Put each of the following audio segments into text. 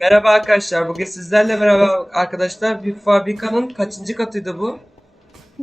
Merhaba arkadaşlar. Bugün sizlerle beraber arkadaşlar bir fabrikanın kaçıncı katıydı bu?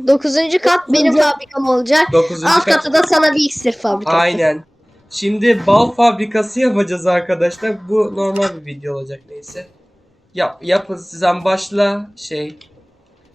Dokuzuncu kat benim fabrikam olacak. Dokuzuncu Alt kat. katı da sana bir iksir fabrikası. Aynen. Şimdi bal fabrikası yapacağız arkadaşlar. Bu normal bir video olacak neyse. Yap, yapın sizden başla şey.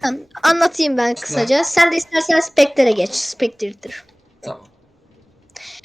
Tamam, Anlatayım ben kısaca. Sen de istersen Spectre'e geç. Spectre'dir.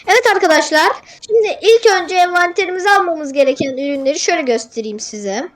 Evet arkadaşlar. Şimdi ilk önce envanterimize almamız gereken ürünleri şöyle göstereyim size.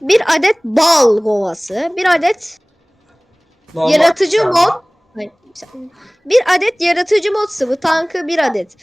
Bir adet bal kovası. Bir adet Normal yaratıcı yani. mod. Hayır. Bir adet yaratıcı mod sıvı tankı. Bir adet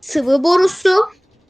sıvı borusu.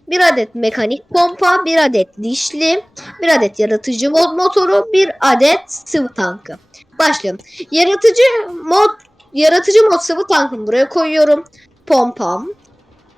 Bir adet mekanik pompa. Bir adet dişli. Bir adet yaratıcı mod motoru. Bir adet sıvı tankı. Başlayalım. Yaratıcı mod yaratıcı mod sıvı tankımı buraya koyuyorum. Pompam.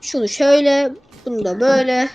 Şunu şöyle. Bunu da böyle.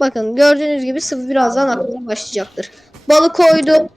Bakın gördüğünüz gibi sıvı birazdan akmaya başlayacaktır. Balı koydum.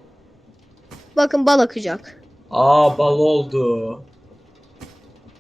Bakın bal akacak. Aa bal oldu.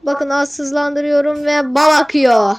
Bakın az hızlandırıyorum ve bal akıyor.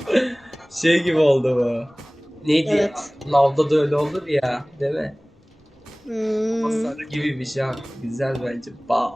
Şey gibi oldu bu. Neydi? Evet. Lavda da öyle olur ya. Değil mi? Hmm. Sarı gibi bir şey. Güzel bence. Bal.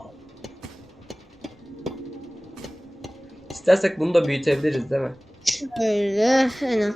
İstersek bunu da büyütebiliriz değil mi? Şöyle. Aynen.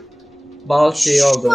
Bal şeyi oldu.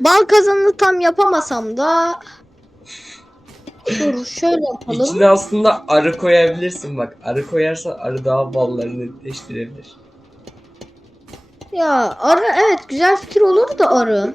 Bal kazanını tam yapamasam da Dur şöyle yapalım. İçine aslında arı koyabilirsin bak. Arı koyarsan arı daha ballarını değiştirebilir. Ya arı evet güzel fikir olur da arı.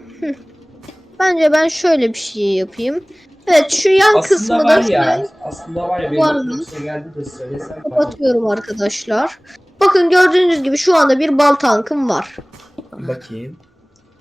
Bence ben şöyle bir şey yapayım. Evet şu yan kısmı Aslında da var şöyle ya. Aslında var ya. Benim Var mı? şey geldi de söylesem. kapatıyorum arkadaşlar. Bakın gördüğünüz gibi şu anda bir bal tankım var. Bakayım.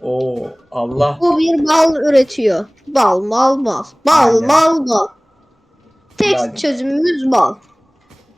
Oo Allah. Bu bir bal üretiyor. Bal mal mal. Bal Aynen. mal bal. Tek Yani. çözümümüz bal.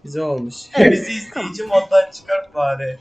Güzel olmuş. Evet. Bizi izleyici moddan çıkart bari.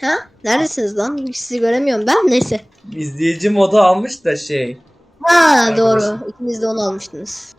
Ha? Neredesiniz lan? Sizi göremiyorum ben. Neyse. İzleyici modu almış da şey. Ha doğru. İkiniz de onu almıştınız.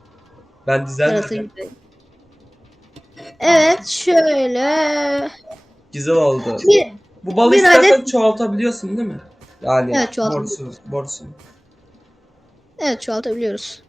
Ben. Yaratıcı. Evet şöyle. Güzel oldu. Bir, Bu balı bir istersen adet- çoğaltabiliyorsun değil mi? Yani Evet, çoğaltabiliyorum. borusunu, borusunu. evet çoğaltabiliyoruz.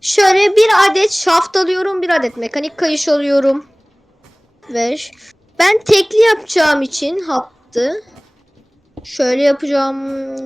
Şöyle bir adet şaft alıyorum. Bir adet mekanik kayış alıyorum. Ve ben tekli yapacağım için hattı. Şöyle yapacağım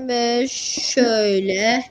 ve şöyle.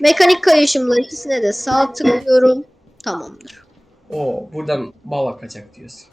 Mekanik kayışımla ikisine de sağ tıklıyorum. Tamamdır. Oo buradan bal akacak diyorsun.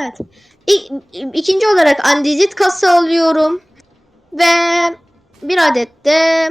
Evet. İ- ikinci olarak andezit kasa alıyorum. Ve bir adet de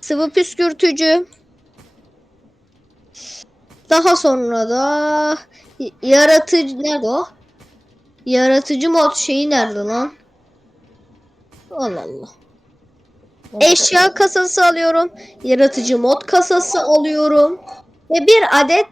sıvı püskürtücü. Daha sonra da yaratıcı nerede o? Yaratıcı mod şeyi nerede lan? Allah Allah. Eşya kasası alıyorum. Yaratıcı mod kasası alıyorum. Ve bir adet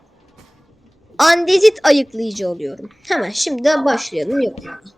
andezit ayıklayıcı alıyorum. Hemen şimdi başlayalım yapıyorum.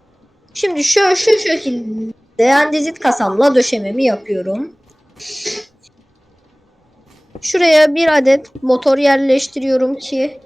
Şimdi şu şu şekilde andezit kasamla döşememi yapıyorum. Şuraya bir adet motor yerleştiriyorum ki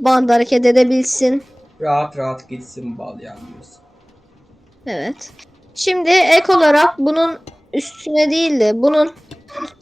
band hareket edebilsin. Rahat rahat gitsin bal diyorsun. Evet. Şimdi ek olarak bunun üstüne değil de bunun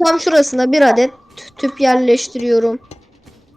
tam şurasına bir adet tüp yerleştiriyorum.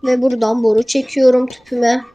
Ve buradan boru çekiyorum tüpüme.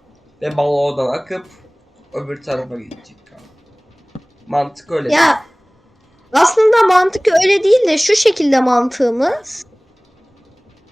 Ve bal oradan akıp öbür tarafa gidecek. Mantık öyle. Ya aslında mantık öyle değil de şu şekilde mantığımız.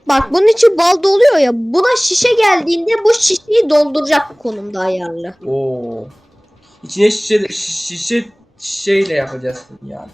Bak bunun içi bal doluyor ya. Buna şişe geldiğinde bu şişeyi dolduracak konumda ayarlı. Oo. İçine şişe, şişe şişeyle yapacaksın yani.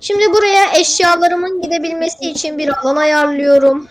Şimdi buraya eşyalarımın gidebilmesi için bir alan ayarlıyorum.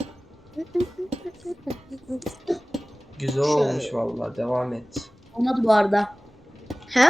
güzel olmuş vallahi devam et. Olmadı bu arada. He?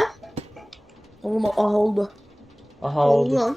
Olma, ah oldu. Aha oldu. Oldu.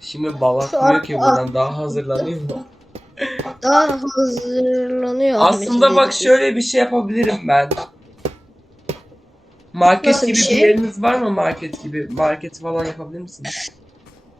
Şimdi bal Şu akmıyor ki buradan daha hazırlanıyor mu? Daha hazırlanıyor. Aslında bak şöyle bir şey yapabilirim ben. Market Nasıl bir gibi bir, şey? yeriniz var mı market gibi? Market falan yapabilir misiniz?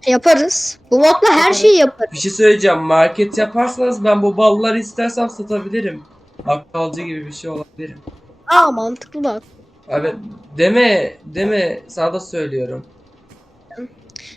Yaparız. Bu modla her şeyi yaparız. Bir şey söyleyeceğim. Market yaparsanız ben bu balları istersem satabilirim. Bakkalcı gibi bir şey olabilirim. Aa mantıklı bak. Evet. Deme, deme. Sana da söylüyorum.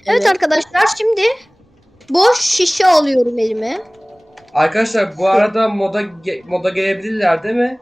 Evet arkadaşlar şimdi boş şişe alıyorum elime. Arkadaşlar bu arada moda ge- moda gelebilirler değil mi?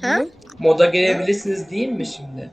Ha? Moda gelebilirsiniz değil mi şimdi?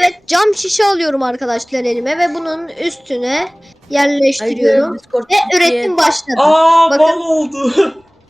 Evet cam şişe alıyorum arkadaşlar elime ve bunun üstüne yerleştiriyorum. Ayrıca Discord Ve üretim başladı. Aa Bakın. bal oldu.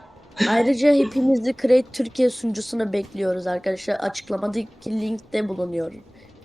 Ayrıca hepinizi Create Türkiye sunucusuna bekliyoruz arkadaşlar. Açıklamadaki linkte bulunuyor.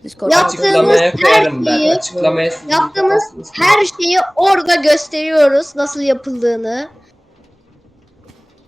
Discord. Yaptığımız Açıklamaya her şeyi- Açıklamaya Yaptığımız her şeyi orada gösteriyoruz nasıl yapıldığını.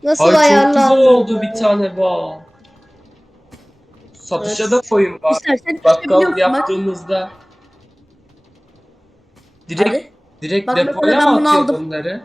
Nasıl Ay çok güzel ayarlandığını. oldu bir tane bal. Satışa da koyun var. İstersen Bakkal bak. yaptığımızda direkt Hadi. direkt Bak depoya mı atıyor aldım. bunları?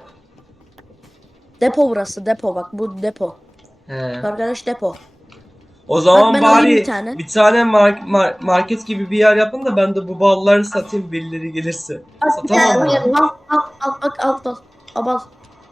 Depo burası depo bak bu depo. He. Arkadaş depo. O zaman alayım bari bir tane. bir tane mar- mar- market gibi bir yer yapın da ben de bu balları satayım birileri gelirse. Satamam Al mı? al al al bak al al. Al bal.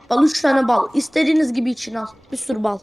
Bal 3 tane bal. İstediğiniz gibi için al. Bir sürü bal.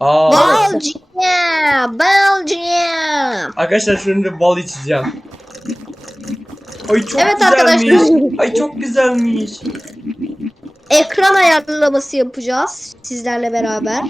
Aa. Balcıya, balcıya. Arkadaşlar şimdi bal içeceğim. Ay çok Evet güzelmiş. arkadaşlar. Ay çok güzelmiş. Ekran ayarlaması yapacağız sizlerle beraber.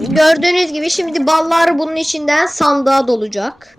Gördüğünüz gibi şimdi ballar bunun içinden sandığa dolacak.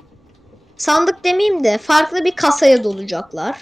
Sandık demeyeyim de farklı bir kasaya dolacaklar.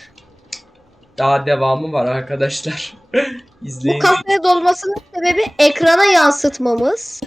Daha devamı var arkadaşlar. Bu İzleyin. kasaya dolmasının sebebi ekrana yansıtmamız.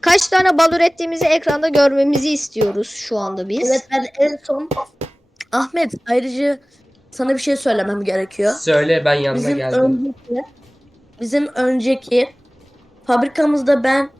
Kaç tane bal ürettiğimizi ekranda görmemizi istiyoruz şu anda biz. Evet ben en son Ahmet ayrıca sana bir şey söylemem gerekiyor. Söyle ben yanına Bizim geldim. önceki bizim önceki fabrikamızda ben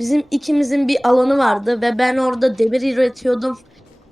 bizim ikimizin bir alanı vardı ve ben orada demir üretiyordum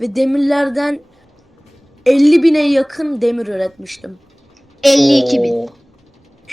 ve demirlerden 50 bine yakın demir üretmiştim. 52 bin. Oo.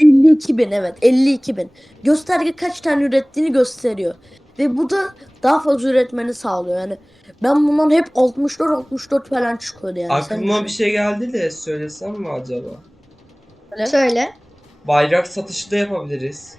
52 bin evet 52 bin. Gösterge kaç tane ürettiğini gösteriyor. Ve bu da daha fazla üretmeni sağlıyor. Yani ben bundan hep 64 64 falan çıkıyordu yani. Aklıma bir şey geldi de söylesem mi acaba? Söyle. Bayrak satışı da yapabiliriz.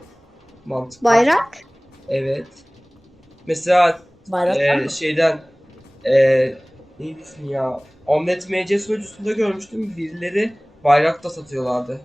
Mantıklı. Bayrak. Evet. Mesela Bayrak e, şeyden e, neydi ya? Omlet MC sunucusunda görmüştüm. Birileri bayrak da satıyorlardı.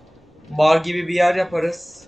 Bar gibi bir yer yaparız.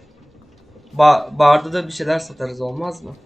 Ba- barda da bir şeyler satarız olmaz mı?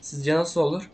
Sizce nasıl olur?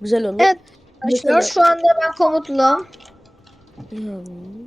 Güzel olur. Evet. Arkadaşlar şu anda ben komutla Hmm.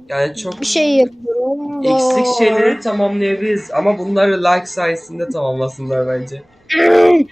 Yani çok bir şey yapıyorum. eksik şeyleri tamamlayabiliriz ama bunları like sayesinde tamamlasınlar bence.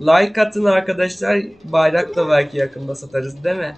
like atın arkadaşlar. Bayrak da belki yakında satarız değil mi?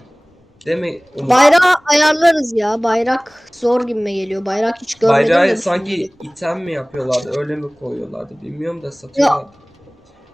Umut? Bayrağı ayarlarız ya. Bayrak zor gibime geliyor. Bayrak hiç görmedim Bayrağı de. sanki item mi yapıyorlardı? Öyle mi koyuyorlardı? Bilmiyorum da satıyorlar.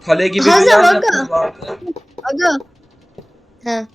Kale gibi Hazır bir yer aga. yapıyorlardı. Aga. He.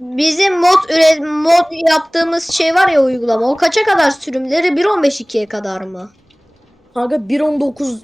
Bizim mod üre mod yaptığımız şey var ya uygulama. O kaça kadar sürümleri? 1.15.2'ye kadar mı? Kanka 1.19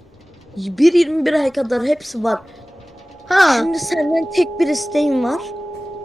1.21'e kadar hepsi var. Ha. Şimdi senden tek bir isteğim var.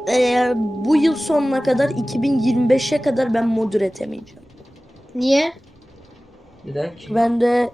Eğer bu yıl sonuna kadar 2025'e kadar ben mod üretemeyeceğim. Niye? Neden ki? Bende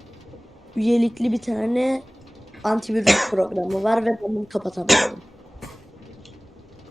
üyelikli bir tane antivirüs programı var ve ben bunu kapatamıyorum.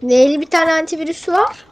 Neyli bir tane antivirüsü var?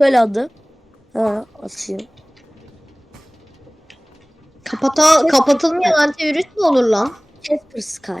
Böyle adı. Ha atayım. Kapata kapatılmayan antivirüs mü olur lan? Casper Sky.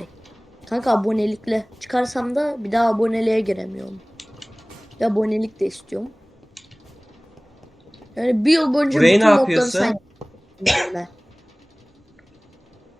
Kanka abonelikle. Çıkarsam da bir daha aboneliğe giremiyorum. Bir abonelik de istiyorum. Yani bir yıl boyunca Burayı bütün ne yapıyorsun? sen.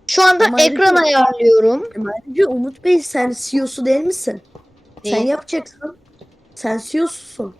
Şu anda Ama ekran ayrıca- ayarlıyorum. Ayrıca Umut Bey sen CEO'su değil misin? Sen Değil. yapacaksın. Sen CEO'susun.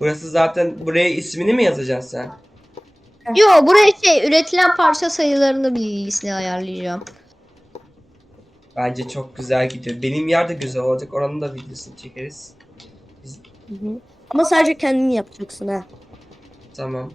Burası zaten buraya ismini mi yazacaksın sen? Yo buraya şey üretilen parça sayılarını bilgisini ayarlayacağım. Bence çok güzel gidiyor. Benim yer de güzel olacak. Oranın da videosunu çekeriz. Ama sadece kendin yapacaksın ha. Tamam.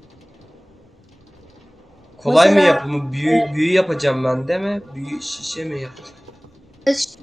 Kolay mı Mesela- yapımı? Büyü, büyü yapacağım ben değil mi? Büyü şişe mi yapacağım?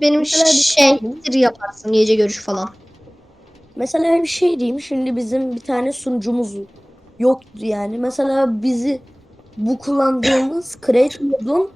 Benim Mesela bir- şey sır yaparsın gece görüşü falan. Mesela bir şey diyeyim. Şimdi bizim bir tane sunucumuz yoktu yani. Mesela bizi bu kullandığımız Create modun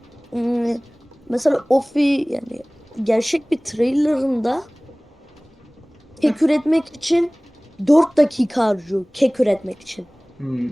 mesela o fi yani gerçek bir trailerında kek üretmek için 4 dakika harcıyor kek üretmek için. Hmm.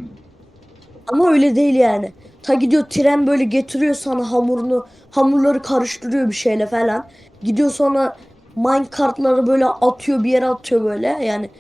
Ama öyle değil yani. Ta gidiyor tren böyle getiriyor sana hamurunu, hamurları karıştırıyor bir şeyle falan. Gidiyor sonra minecartları böyle atıyor bir yere atıyor böyle. Yani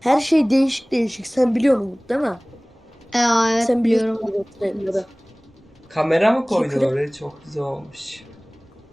her şey değişik değişik. Sen biliyor musun değil mi? E, evet Sen biliyorum. Kamera mı koydun oraya? Çok güzel olmuş.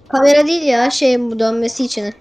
Kamera değil ya şey bu dönmesi için.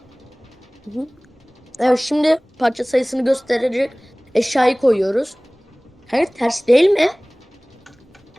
Evet şimdi parça sayısını gösterecek eşyayı koyuyoruz. Hayır ters değil mi?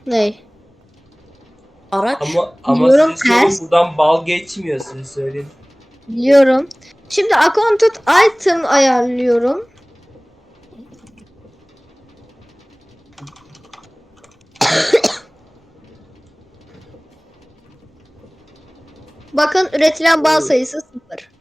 Ney? Araç. Ama ama Biliyorum, söyleyeyim, ters. buradan bal geçmiyor size söyleyeyim. Biliyorum. Şimdi accounted item ayarlıyorum. Bakın üretilen bal sayısı sıfır.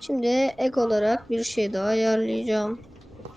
Şimdi ek olarak bir şey daha ayarlayacağım.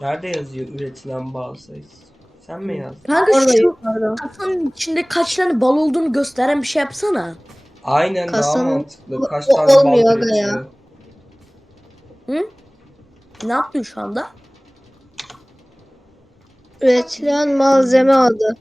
Nerede yazıyor üretilen bal sayısı? Sen mi yazdın? Kanka şu kasanın içinde kaç tane bal olduğunu gösteren bir şey yapsana. Aynen daha Kasanın- mantıklı. Kaç O- tane bal olmuyor aga üretiyor? ya. Ne yaptın şu anda? Üretilen malzeme adı.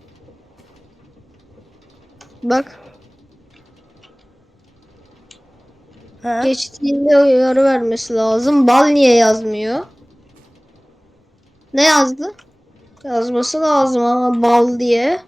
Bak Ha? geçtiğinde uyarı vermesi lazım. Bal niye yazmıyor? Ne yazdı? Yazması lazım ama bal diye.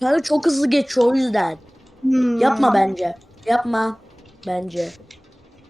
Kanka çok hızlı geçiyor o yüzden. Hmm. Yapma bence. Yapma. Bence.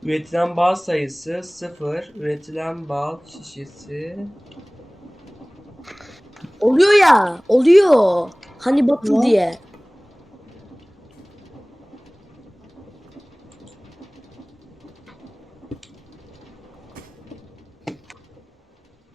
Üretilen bal sayısı 0. Üretilen bal şişesi. Oluyor ya. Oluyor. Hani batı Ne? diye.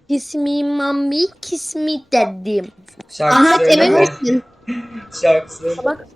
Kismi mami kismi dedim. Şarkı Ahmet emin söyleme. misin? Şarkı. Bak.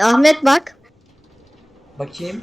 Ahmet bak. Bakayım.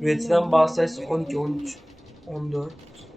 Üretilen bal sayısı 12, 13, 14.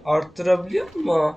Arttırabiliyor mu?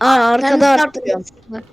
Aa arkada Kendisi arttırıyor. Bak.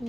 Hı.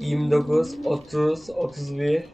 29, 30, 31.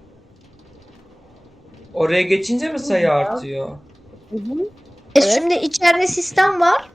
Oraya geçince mi sayı artıyor? Hı hı. E Evet. şimdi içeride sistem var.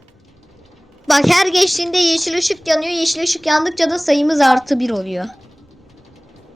Bak her geçtiğinde yeşil ışık yanıyor. Yeşil ışık yandıkça da sayımız artı bir oluyor.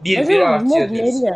1 Evet, 1 mod artıyor diyorsun. belli.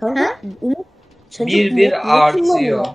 Kanka, Ha? Umut, sence Bir bir artıyor.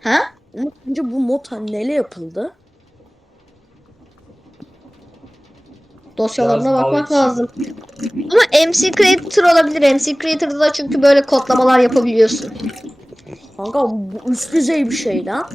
Ha? Umut sence bu mod hani neyle yapıldı? Dosyalarına Biraz bakmak bal lazım. Ama MC Creator olabilir. MC Creator'da da çünkü böyle kodlamalar yapabiliyorsun. Kanka bu üst düzey bir şey lan.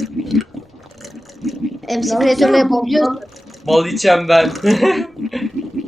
MC Creator'la yapabiliyorsun. Bal içen ben.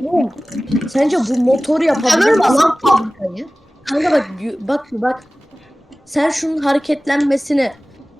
Oğlum, Sence bu motoru yapabilir Ömür misin? lan fabrikayı. Kanka bak bak bak. Sen şunun hareketlenmesini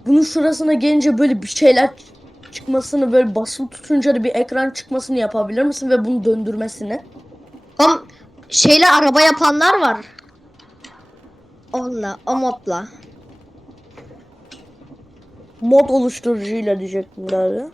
bunun şurasına gelince böyle bir şeyler çıkmasını böyle basılı tutunca da bir ekran çıkmasını yapabilir misin ve bunu döndürmesini? Oğlum şeyle araba yapanlar var. Onunla, o modla. Mod oluşturucuyla diyecektim galiba.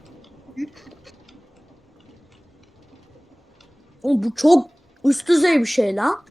Oğlum bu çok üst düzey bir şey lan.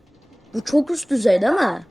Bu çok üst düzey değil mi?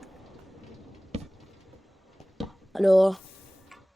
Alo.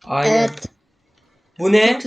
Aynen. Evet. Bu ne?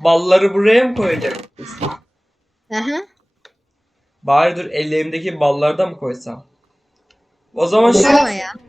Balları buraya mı koyacakız? Aha. Bari dur ellerimdeki balları da mı koysam? O zaman şu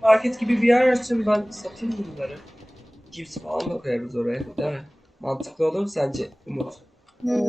market gibi bir yer açayım ben satayım bunları. Cips falan da koyarız oraya değil mi? Mantıklı olur mu sence Umut? Hmm,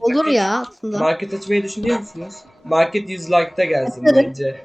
Olur ya aslında. Market açmayı düşünüyor musunuz? Market 100 like'ta gelsin bence.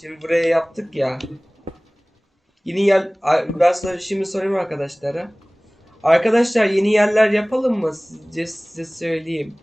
Şimdi buraya yaptık ya. Yeni yer... Ben sana şimdi sorayım arkadaşlara. Arkadaşlar yeni yerler yapalım mı? Sizce size söyleyeyim.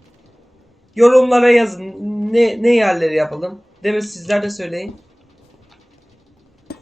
Yorumlara yazın. Ne ne yerleri yapalım? Değil mi? Sizler de söyleyin.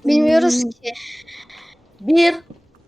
Bilmiyoruz ki. Bir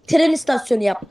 tren istasyonu yap.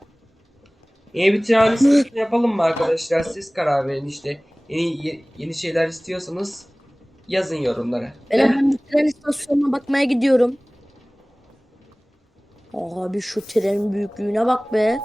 Yeni bir tren istasyonu yapalım mı arkadaşlar? Siz karar verin işte. Yeni ye- yeni şeyler istiyorsanız yazın yorumlara. Ben hemen tren istasyonuna bakmaya gidiyorum. Abi şu trenin büyüklüğüne bak be.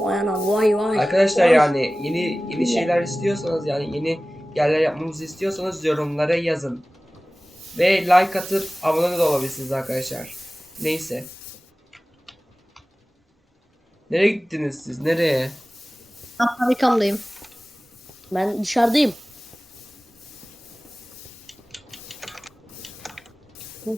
Vay ana vay vay. Arkadaşlar Vay. yani yeni yeni şeyler istiyorsanız yani yeni yerler yapmamızı istiyorsanız yorumlara yazın. Ve like atıp abone de olabilirsiniz arkadaşlar. Neyse. Nereye gittiniz siz? Nereye? Ben fabrikamdayım. Ben dışarıdayım.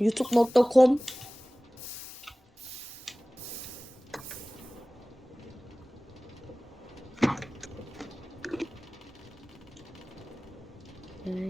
youtube.com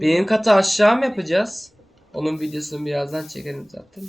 Benim katı aşağı mı yapacağız? Onun videosunu birazdan çekelim zaten.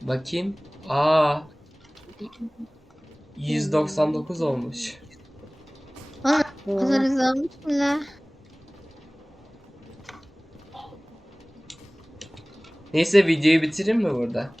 Bakayım. Aa. 199 olmuş. Bu kadar hızlanmış mı la? Neyse videoyu bitireyim mi burada?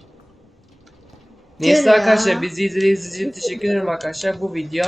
Neyse arkadaşlar bizi izlediğiniz için teşekkür ederim arkadaşlar. Bu video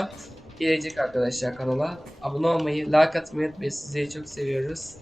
gelecek arkadaşlar kanala. Abone olmayı, like atmayı unutmayın. Sizleri çok seviyoruz.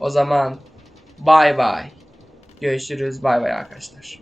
O zaman bay bay. Görüşürüz. Bay bay arkadaşlar.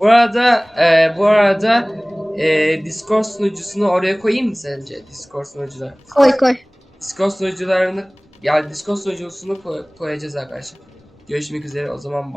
Bu arada e, bu arada e, Discord sunucusunu oraya koyayım mı sence? Discord sunucular. Koy koy. Discord sunucularını yani Discord sunucusunu koy- koyacağız arkadaşlar. Görüşmek üzere o zaman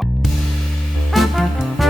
bye.